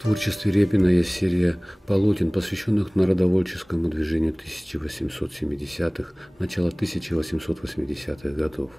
творчестве Репина есть серия полотен, посвященных народовольческому движению 1870-х, начала 1880-х годов.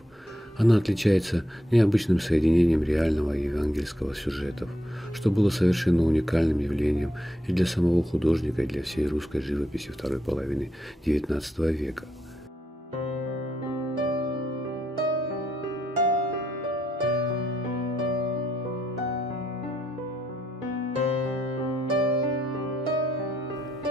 Она отличается необычным соединением реального и евангельского сюжетов, что было совершенно уникальным явлением и для самого художника, и для всей русской живописи второй половины XIX века –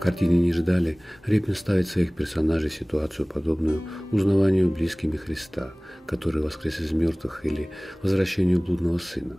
В картине «Не ждали» Репин ставит своих персонажей ситуацию, подобную узнаванию близкими Христа, который воскрес из мертвых, или возвращению блудного сына.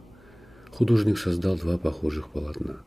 Художник создал два похожих полотна.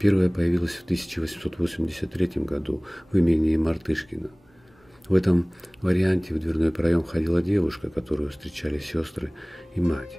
Первое появилось в 1883 году в имении Мартышкина. В этом варианте в дверной проем ходила девушка, которую встречали сестры и мать.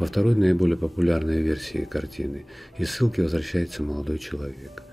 Во второй наиболее популярной версии картины из ссылки возвращается молодой человек –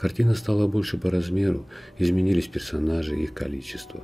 Картина стала больше по размеру, изменились персонажи и их количество.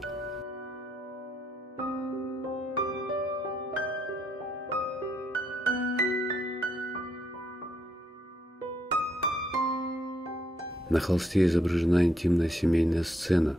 На холсте изображена интимная семейная сцена.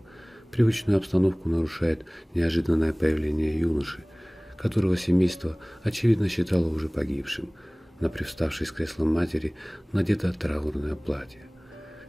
Привычную обстановку нарушает неожиданное появление юноши, которого семейство очевидно считало уже погибшим. На привставшей с креслом матери надето траурное платье.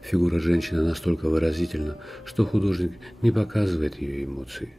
Фигура женщины настолько выразительна, что художник не показывает ее эмоции.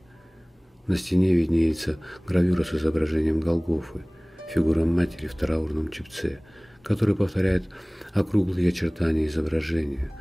На стене виднеется гравюра с изображением Голгофы, фигура матери в траурном чепце, который повторяет округлые очертания изображения,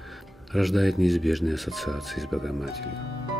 рождает неизбежные ассоциации с Богоматерью.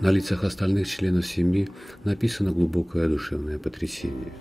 На лицах остальных членов семьи написано глубокое душевное потрясение.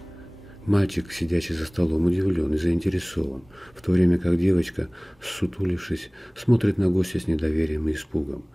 Мальчик, сидящий за столом, удивлен и заинтересован, в то время как девочка, сутулившись, смотрит на гостя с недоверием и испугом.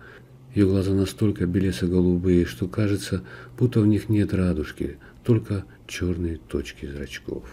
Ее глаза настолько белесо-голубые, что кажется, будто в них нет радужки, только черные точки зрачков.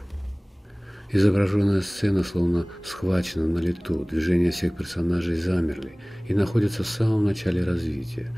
Изображенная сцена словно схвачена на лету, движения всех персонажей замерли и находятся в самом начале развития.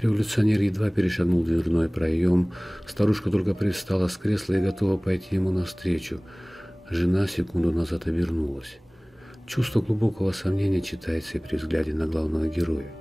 Революционер едва перешагнул дверной проем. Старушка только привстала с кресла и готова пойти ему навстречу. Жена секунду назад обернулась. Чувство глубокого сомнения читается и при взгляде на главного героя.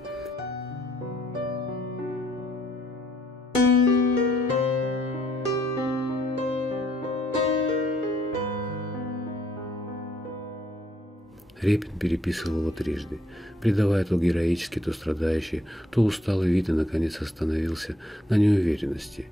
Репин переписывал его трижды, придавая то героический, то страдающий, то усталый вид и, наконец, остановился на неуверенности.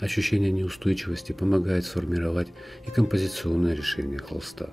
Ощущение неустойчивости помогает сформировать и композиционное решение холста.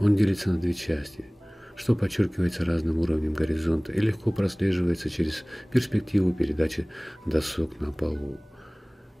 Он делится на две части, что подчеркивается разным уровнем горизонта и легко прослеживается через перспективу передачи досок на полу.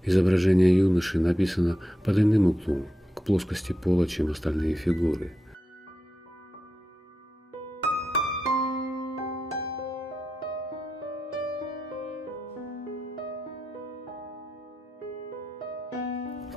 Изображение юноши написано под иным углом, к плоскости пола, чем остальные фигуры –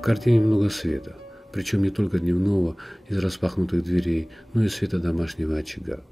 картине много света, причем не только дневного из распахнутых дверей, но и света домашнего очага.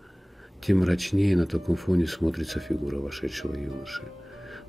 Тем мрачнее на таком фоне смотрится фигура вошедшего юноши.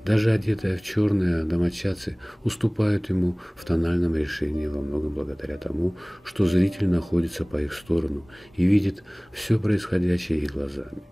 Даже одетая в черное, домочадцы уступают ему в тональном решении во многом благодаря тому, что зритель находится по их сторону и видит все происходящее их глазами.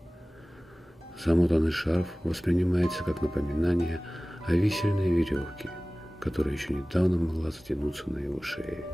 Замотанный шарф воспринимается как напоминание о висельной веревке – которая еще недавно могла затянуться на его шее.